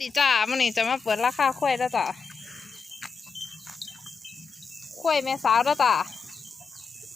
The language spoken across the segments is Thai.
ดีจ้ามื่อนี้จะมาเปิดราคาควายแล้วจ้ะควายแม่สาวแล้วจ้ะ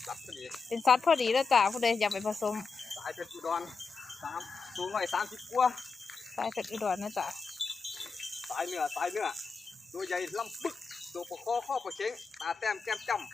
รับพอดีเป็นซัดพอดีแล้วจ้ะผู้ใดอยากไปผสม สายเป็นอุดรสามสูงหน่อยสามสิบกว่าสายเป็ดอุดรนะจ้ะสายเนื้อสายเนื้อตัวใหญ่ลำปึกตัวปะคอข้อปะเข็งตาแต้มแก้มจ้ำ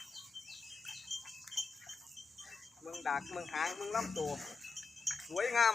เมืองดากเมืองหางเมืองลำตัวสวยงาม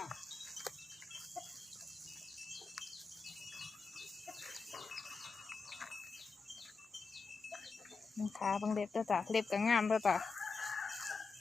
นี่ขาบางเล็บแล้วจ้ะเล็บก็งามแล้วจ้ะ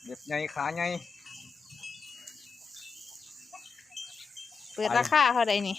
เด็บใหญ่ขาใหญ่เปิดราคาเท่าใดนี่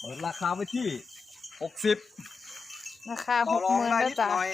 เปิดราคาไว้ที่หกสิบราคาหต่อกรหองมื่นได้แล้วนิดจ้ะหน่อย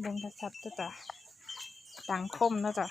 เบิ่งชัดๆแล้วจ้ะดังคมแล้วจ้ะ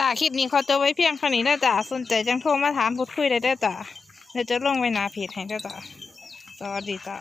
จ้าคลิปนี้เขาจะไว้เพียงเท่านี้แล้วจ้าสนใจจังโทรมาถามพูดคุยได้เด้อจ้าเดี๋ยวจะลงไว้หนาเพจให้เด้จ้าสวัสดีจ้า